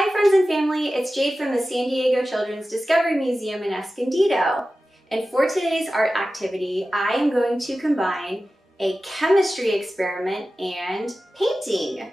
Hi friends and family, it's Jade from the San Diego Children's Discovery Museum in Escondido. And for today's art activity, I am going to combine a chemistry experiment and painting.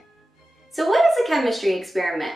So what is a chemistry experiment?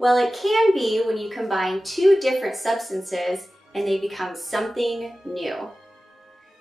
Well, it can be when you combine two different substances and they become something new.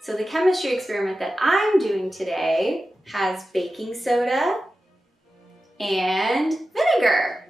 So the chemistry experiment that I'm doing today has baking soda and vinegar.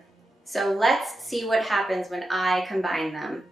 So let's see what happens when I combine them.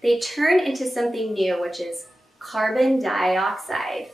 They turn into something new, which is carbon dioxide.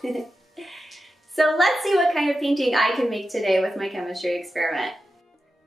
so let's see what kind of painting I can make today with my chemistry experiment.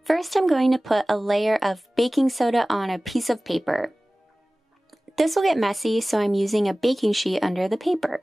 First, I'm going to put a layer of baking soda on a piece of paper. This will get messy, so I'm using a baking sheet under the paper.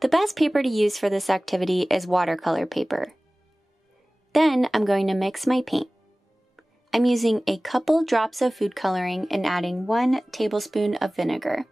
The best paper to use for this activity is watercolor paper. Then I'm going to mix my paint. I'm using a couple drops of food coloring and adding one tablespoon of vinegar.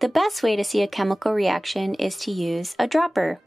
The best way to see a chemical reaction is to use a dropper,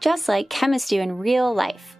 just like chemists do in real life.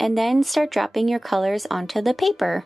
And then start dropping your colors onto the paper.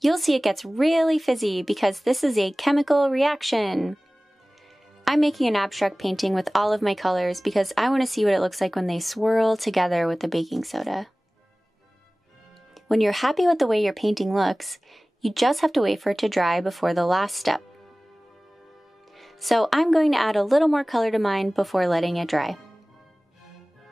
You'll see it gets really fizzy because this is a chemical reaction. I'm making an abstract painting with all of my colors because I want to see what it looks like when they swirl together with the baking soda. When you're happy with the way your painting looks, you just have to wait for it to dry before the last step. So I'm going to add a little more color to mine before letting it dry.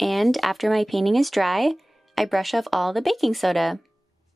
And after my painting is dry, I brush off all the baking soda.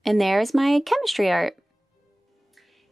And there's my chemistry art.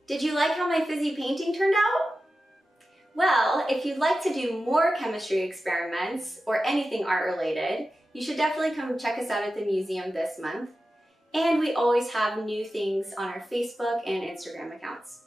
Did you like how my fizzy painting turned out? Well, if you'd like to do more chemistry experiments or anything art related, you should definitely come check us out at the museum this month. And we always have new things on our Facebook and Instagram accounts.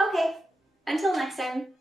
Okay, until next time.